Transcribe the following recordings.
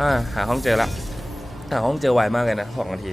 อ่าหาห้องเจอละหาห้องเจอไวมากเลยนะสองนาที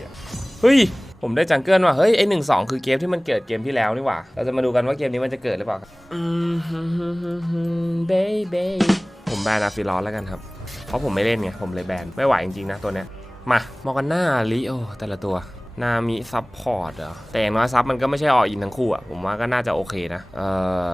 เฮ้ยผมได้จังเกิลว่ะเฮ้ยไอหนึ่งสองคือเกมที่มันเกิดเกมที่แล้วนี่หว่า เราจะมาดูกันว่าเกมนี้มันจะเกิดหรือเปล่าครับอืมเบย์ผมแบนอาฟิลอสแล้วกันครับ เพราะผมไม่เล่นไงผมเลยแบนไม่ไหวจริงๆนะตัวเนี้ยมามอร์กันน่าลิโอแต่ละตัวนามิซับพอร์ตเหรอแต่อย่างน้อยซับมันก็ไม่ใช่ออินทั้งคู่อะผมว่าก็น่าจะโอเคนะ เอ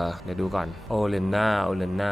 อเดี๋ยวดูก่อนโอเลน่าโอเลน่า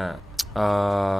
เออ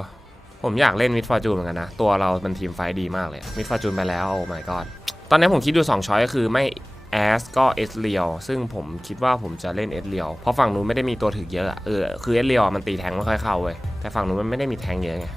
ผมอยากเล่นมิดฟอร์จูนเหมือนกันนะ ตัวเรามันทีมไฟดีมากเลยมิดฟอร์จูนไปแล้วโอ้ my god ตอนนี้ผมคิดดู2ช้อยก็คือไม่แอสก็เอสเรียลซึ่งผมคิดว่าผมจะเล่นเอสเรียลเพราะฝั่งนู้นไม่ได้มีตัวถึกเยอะอะเออคือเอสเรียลมันตีแทงไม่ค่อยเข้าเว้ยแต่ฝั่งนู้นมันไม่ได้มีแทงเยอะไง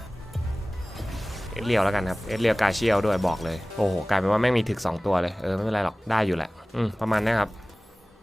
เอสเรียลแล้วกันครับเอสเรียลกาเชียลด้วยบอกเลยโอ้โหกลายเป็นว่าแม่งมีถึก 2 ตัวเลยเออไม่เป็นไรหรอกได้อยู่แหละอืมประมาณนี้ครับ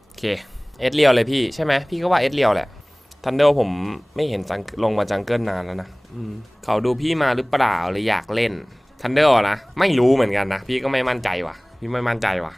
โอเคเอสเรียลเลยพี่ใช่ไหมพี่ก็ว่าเอสเรียลแหละทันเดลผมไม่เห็นจังลงมาจังเกิลนานแล้วนะ อืมเขาดูพี่มาหรือเปล่าเลยอยากเล่นทันเดลนะไม่รู้เหมือนกันนะพี่ก็ไม่มั่นใจว่ะ พี่ไม่มั่นใจว่ะ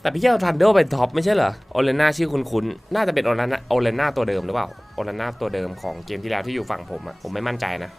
แต่พี่เอาทันเดอร์เป็นท็อปไม่ใช่เหรอโอเลน่าชื่อคุ้นๆน่าจะเป็นโอเลน่าโอเลน่าตัวเดิมหรือเปล่าโอเลน่าตัวเดิมของเกมที่แล้วที่อยู่ฝั่งผมอะผมไม่มั่นใจนะ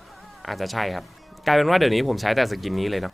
อาจจะใช่ครับ กลายเป็นว่าเดี๋ยวนี้ผมใช้แต่สกินนี้เลยเนาะ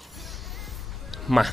มา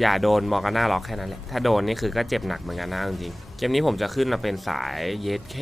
อย่าโดนมอร์กาน่าล็อกแค่นั้นแหละ ถ้าโดนนี่คือก็เจ็บหนักเหมือนกันนะจริงๆ เกมนี้ผมจะขึ้นมาเป็นสายเยดเค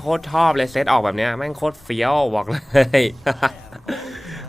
โคตรชอบเลยเซตออกแบบเนี้ยแม่งโคตรเฟี้ยวบอกเลย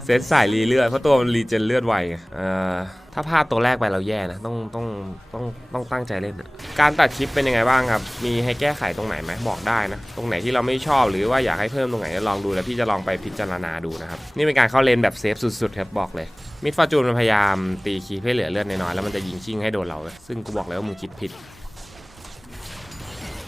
เซตสายรีเลือดเพราะตัวมันรีเจนเลือดไวอ่อถ้าพลาดตัวแรกไปเราแย่นะต้องต้องต้องต้องตั้งใจเล่น การตัดคลิปเป็นยังไงบ้างครับ มีให้แก้ไขตรงไหนไหมบอกได้นะ ตรงไหนที่เราไม่ชอบหรือว่าอยากให้เพิ่มตรงไหนลองดูแล้วพี่จะลองไปพิจารณาดูนะครับ นี่เป็นการเข้าเลนแบบเซฟสุดๆครับบอกเลย มิดฟอร์จูนมันพยายามตีคีย์ให้เหลือเลือดน้อยๆแล้วมันจะยิงชิงให้โดนเรา ซึ่งกูบอกเลยว่ามึงคิดผิด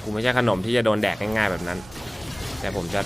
กูไม่ใช่ขนมที่จะโดนแดกง่ายๆแบบนั้น แต่ผมจะ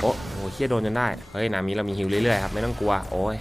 โอ้โหเคียโดนจนได้ เฮ้ยนามิเรามีฮิวเรื่อยๆครับไม่ต้องกลัว โอ้ย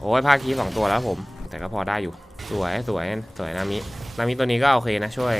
โอ้ยภาคคีสองตัวแล้วผม แต่ก็พอได้อยู่ สวยสวยสวยนามิ นามิตัวนี้ก็โอเคนะช่วย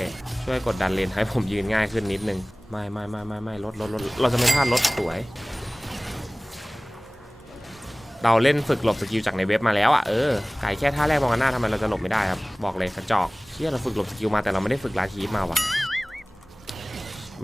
ช่วยกดดันเลนให้ผมยืนง่ายขึ้นนิดนึง ไม่ไม่ไม่ไม่ไม่ลดลดลดเราจะไม่พลาดลดสวย เราเล่นฝึกหลบสกิลจากในเว็บมาแล้วอะเออ ไก่แค่ท่าแรกมองกันหน้าทำไมเราจะหลบไม่ได้ครับ บอกเลยกระจอกเชี่ยเราฝึกหลบสกิลมาแต่เราไม่ได้ฝึกลาคีมาว่ะ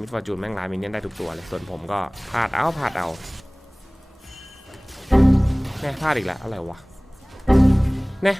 มิดฟอร์จูนแม่งลายมินเนี่ยนได้ทุกตัวเลย ส่วนผมก็พลาดเอาพลาดเอาแน่พลาดอีกแล้วอะไรวะแน่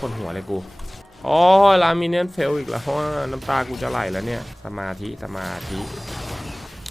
คนหัวเลยกูโอ้ยลามินเนี่ยนเฟลอีกแล้วเพราะว่าน้ำตากูจะไหลแล้วเนี่ย สมาธิสมาธิ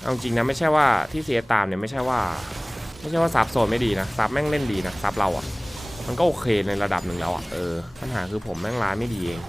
เอาจริงนะไม่ใช่ว่าที่เสียตามเนี่ยไม่ใช่ว่า ไม่ใช่ว่าซับโซนไม่ดีนะซับแม่งเล่นดีนะซับเราอะมันก็โอเคในระดับหนึ่งแล้วอะเออปัญหาคือผมแม่งร้ายไม่ดีเอง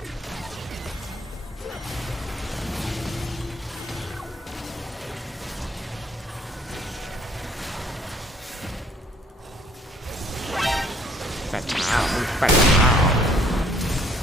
แฟดช้าเหรอ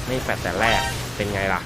ไม่แฟดแต่แรกเป็นไงล่ะ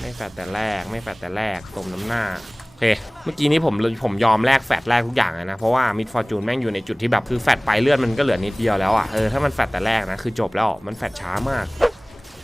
ไม่แฟดแต่แรก ไม่แฟดแต่แรกสมน้ำหน้าโอเคเมื่อกี้นี้ผมผมยอมแลกแฟดแรกทุกอย่างนะ เพราะว่ามิดฟอร์จูนแม่งอยู่ในจุดที่แบบคือแฟดไปเลือดมันก็เหลือนิดเดียวแล้วอะเออถ้ามันแฟดแต่แรกนะคือจบแล้วมันแฟดช้ามาก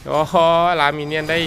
โอ้โหลามิเนียนได้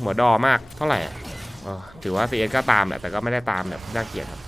หัวดอมากเท่าไหร่อะเอถือว่า CS ก็ตามแหละแต่ก็ไม่ได้ตามแบบน่าเกลียดครับ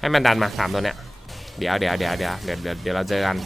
ให้มันดันมาสามตัวเนี้ย เดี๋ยวเดี๋ยวเดี๋ยวเดี๋ยวเดี๋ยวเดี๋ยวเดี๋ยวเราเจอกัน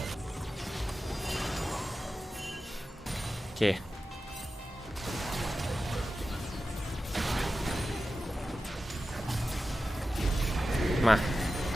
โอเคมา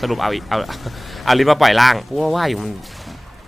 สรุปเอาอีกเอาเอาลิฟต์มาปล่อยล่างเพราะว่าว่าอยู่มัน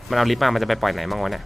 มันเอาลิฟต์มา มันจะไปปล่อยไหนบ้างวะเนี่ย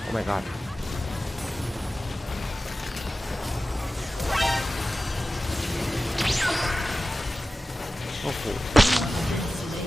โอ้ my god โอ้โห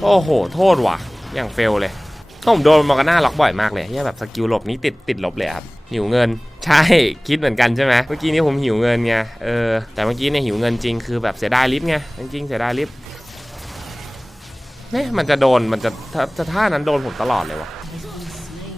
โอ้โห โทษว่ะ อย่างเฟลเลยผมโดนมอร์กาน่าล็อกบ่อยมากเลยเนี่ยแบบสกิลหลบนี้ติดติดลบเลยครับหิวเงิน ใช่คิดเหมือนกันใช่ไหมเมื่อกี้นี้ผมหิวเงินไงเออแต่เมื่อกี้เนี่ยหิวเงินจริงคือแบบเสียดายลิฟต์ไงจริงๆเสียดายลิฟต์เนี่ยมันจะโดนมันจะถ้าถ้าท่านั้นโดนผมตลอดเลยวะ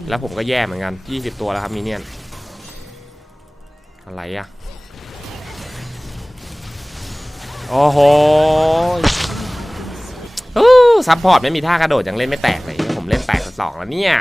แล้วผมก็แย่เหมือนกัน 20 ตัวแล้วครับมีเนี่ยนอะไรอะโอ้โห อู้ซัพพอร์ตไม่มีท่ากระโดดยังเล่นไม่แตกเลยผมเล่นแตกสองแล้วเนี่ย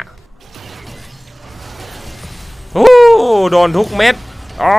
อู้โดนทุกเม็ดอ๋อ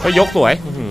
เฮ้ยกสวย อื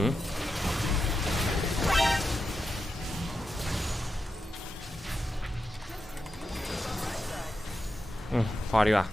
พอดีกว่า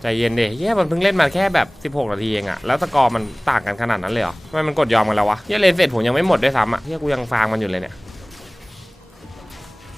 ใจเย็นเดเฮียมันเพิ่งเล่นมาแค่แบบ 16 นาทีเองอะแล้วสกอร์มันต่างกันขนาดนั้นเลยเหรอทำไมมันกดยอมกันแล้ววะเฮียเลนเสร็จผมยังไม่หมดด้วยซ้ำอะเฮียกูยังฟาร์มมันอยู่เลยเนี่ย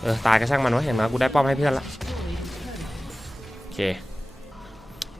เออตายก็ช่างมันวะเห็นไหมกูได้ป้อมให้เพื่อนละโอเค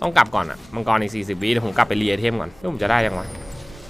ต้องกลับก่อนอะมังกรอีก 40 วิเดี๋ยวผมกลับไปเรีไอเทมก่อนแล้วผมจะได้ยังวะ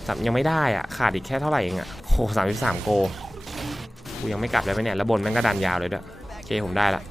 สามยังไม่ได้อะขาดอีกแค่เท่าไหร่เองอะโอ้สามสิบสามโกกูยังไม่กลับเลยไหมเนี่ยแล้วบนแม่งก็ดันยาวเลยด้วยโอเคผมได้ละ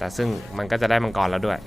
แต่ซึ่งมันก็จะได้มังกรแล้วด้วย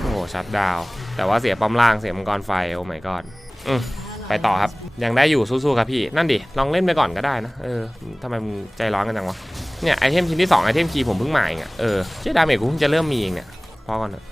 โอ้โหชัดดาว แต่ว่าเสียป้อมล่างเสียมังกรไฟ โอ้ my god อืมไปต่อครับ ยังได้อยู่สู้ๆครับพี่ นั่นดิ ลองเล่นไปก่อนก็ได้นะ เออทำไมมึงใจร้อนกันจังวะ เนี่ยไอเทมชิ้นที่2ไอเทมคีย์ผมเพิ่งมาเองอะเออเชื่อดาเมจกูเพิ่งจะเริ่มมีเองเนี่ยพอก่อนเถอะ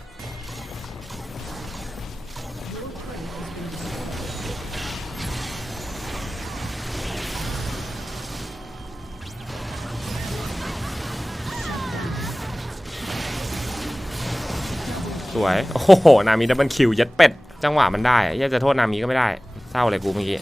วยโอ้โหนามิดับเบิลคิวยัดเป็ดจังหวะมันได้ย่จะโทษนามิก็ไม่ได้เศร้าเลยกูเมื่อกี้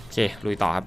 โอเคลุยต่อครับ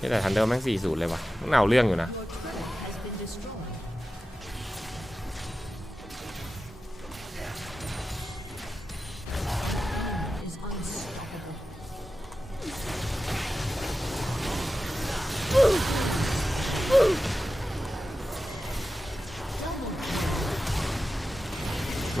นี่แต่ทันเดอร์แม่งสี่ศูนย์เลยวะมันเอาเรื่องอยู่นะ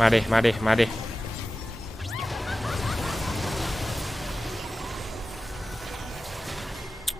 มาเดมาเดมาเด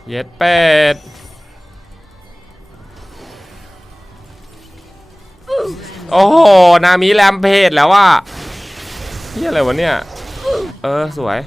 เย็ดเป็ดโอ้โห นามิแรมเพจแล้วว่าเฮียอะไรวะเนี่ย เออ สวย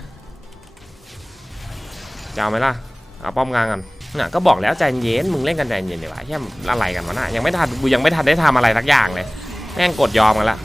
จะเอาไหมล่ะ เอาป้อมกลางกันน่ะก็บอกแล้วใจเย็น มึงเล่นกันใจเย็นดีกว่าเฮียอะไรกันวะน่ะยังไม่ทันกูยังไม่ทันได้ทำอะไรสักอย่างเลย แม่งกดยอมกันละ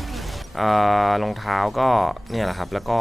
รองเท้าก็เนี่ยแหละครับ แล้วก็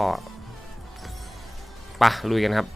ปะลุยกันครับ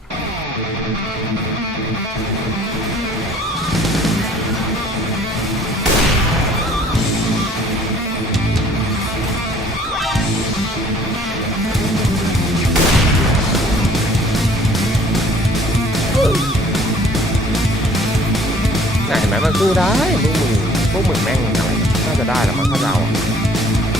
น่ะเห็นไหมมันสู้ได้พวกมึงพวกมึงแม่งอะไรน่าจะได้แหละมั้งถ้าเรา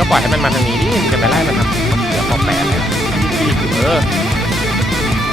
ก็ปล่อยให้มันมาทางนี้ดิมึงจะไปไล่มันทำเสียวพอแปดเลยเออ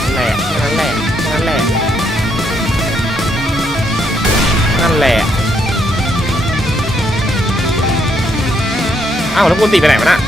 นั่นแหละนั่นแหละนั่นแหละนั่นแหละอ้าวแล้วกูตีไปไหนมาน่ะ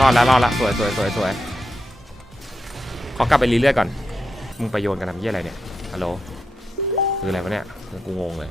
รอดแล้วรอดแล้วสวยสวยสวยสวยขอกลับไปรีเลือดก่อน มึงไปโยนกันทำเยี่ยอะไรเนี่ย ฮัลโหล คืออะไรวะเนี่ย กูงงเลย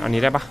อานี้ได้ปะ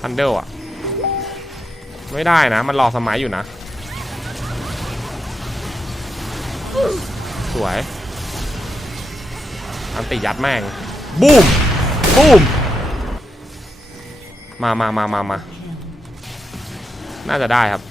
ทันเดลอะ ไม่ได้นะ มันรอสมัยอยู่นะ สวย อันติยัดแม่ง บูม บูม มามามามามาน่าจะได้ครับ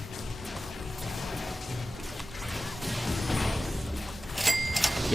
โอเค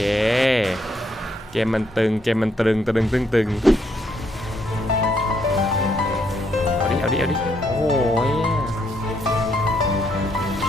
เกมมันตึง เกมมันตรึงตรึงตึงตึง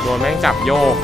โดนแม่งจับโยก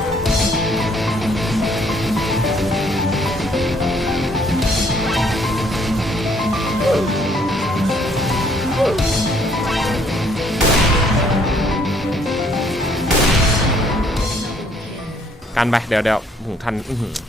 กันไป เดี๋ยวเดี๋ยวอื้อหือทัน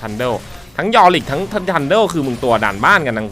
ทันเดลทั้งยอริกทั้งทันเดลคือมึงตัวดันบ้านกันทั้ง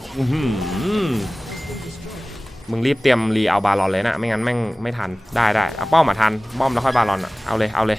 มึงรีบเตรียมรีเอาบาลอนเลยนะ ไม่งั้นแม่งไม่ทัน ได้ได้เอาป้อมมาทันป้อมแล้วค่อยบาลอนอะ เอาเลย เอาเลย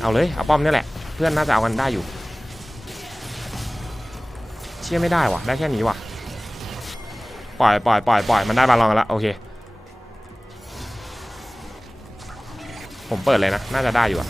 เอาเลยเอาป้อมนี่แหละ เพื่อนน่าจะเอากันได้อยู่ชชี่ยไม่ได้ว่ะ ได้แค่นี้ว่ะ ปล่อยปล่อยปล่อยปล่อยมันได้บาลองกันละโอเค ผมเปิดเลยนะ น่าจะได้อยู่อะ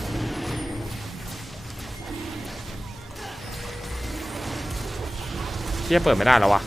เชี่ยเปิดไม่ได้แล้ววะ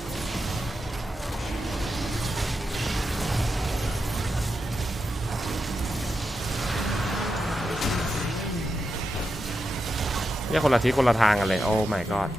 เนี่ยคนละทิศคนละทางกันเลย โอ้ my god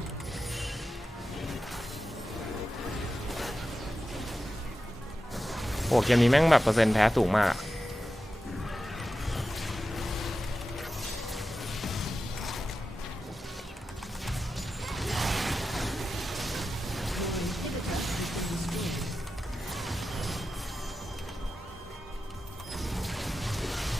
โอ้เกมนี้แม่งแบบเปอร์เซ็นต์แพ้สูงมาก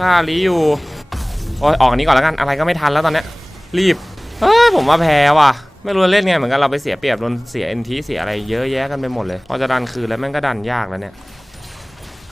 ฮ้ยค่าลีอยู่โอ้ยออกนี้ก่อนแล้วกันอะไรก็ไม่ทันแล้วตอนเนี้ยรีบเฮ้ยผมว่าแพ้ว่ะ ไม่รู้เล่นไงเหมือนกันเราไปเสียเปรียบโดนเสียเอ็นทีเสียอะไรเยอะแยะกันไปหมดเลย พอจะดันคืนแล้วแม่งก็ดันยากแล้วเนี่ย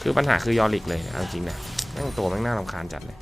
คือปัญหาคือยอริกเลยเนี่ยเอาจริงนะแม่งตัวแม่งน่ารำคาญจัดเลย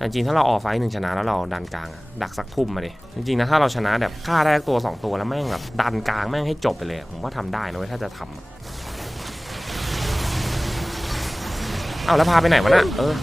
จริงๆถ้าเราออกไฟหนึ่งชนะแล้วเราดันกลางอะดักสักทุ่มมาดิจริงๆนะถ้าเราชนะแบบฆ่าได้ตัวสองตัวแล้วแม่งแบบดันกลางแม่งให้จบไปเลย ผมว่าทำได้นะเว้ยถ้าจะทำ เอาแล้วพาไปไหนวะน่ะเออ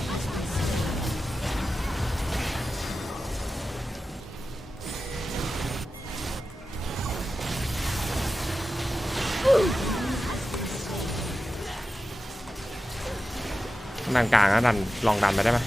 ดันกลางนะดันลองดันไปได้ไหม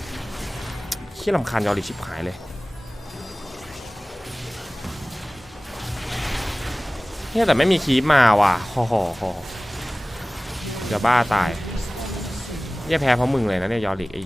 ขี้ลำคาญยอริชิบหายเลยเนี่ยแต่ไม่มีคีปมาว่ะฮอฮอฮอจะบ้าตาย เยี่ยแพ้เพราะมึงเลยนะเนี่ยยอริกไอ้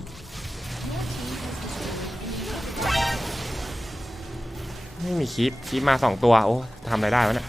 ไม่มีคลิปคีปมาสองตัว โอ้ทำอะไรได้วะเนี่ย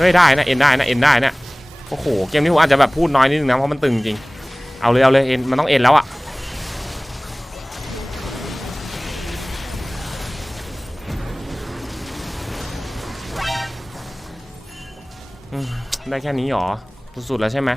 เฮ้ยได้นะเอ็นได้นะเอ็นได้นะโอ้โหเกมนี้ผมอาจจะแบบพูดน้อยนิดนึงนะเพราะมันตึงจริงเอาเลยเอาเลยเอ็นมันต้องเอ็นแล้วอะได้แค่นี้หรอสุดๆแล้วใช่ไหม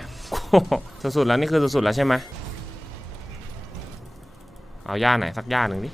สุดๆแล้วนี่คือสุดๆแล้วใช่ไหมเอาย่าไหนสักย่าหนึ่งดิ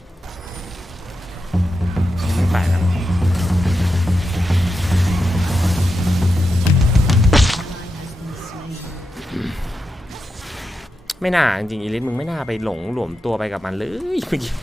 ไม่น่าจริงอีลิทมึงไม่น่าไปหลงหลวมตัวไปกับมันเลยเมื่อกี้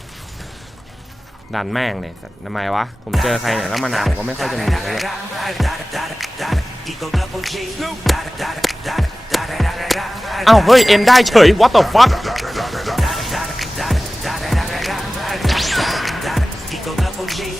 ดันแม่งเลยสัตว์ทำไมวะ ผมเจอใครเนี่ยแล้วมานาวผมก็ไม่ค่อยจะมีเลยเอ้าเฮ้ย เอ็นได้เฉย what the fuck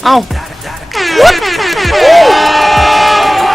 เอ้า Oh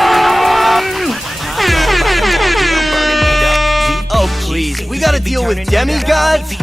deal with demigods?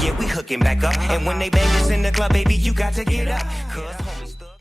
Yeah, we hooking back up. And when they bang us in the club, baby, you got to get up.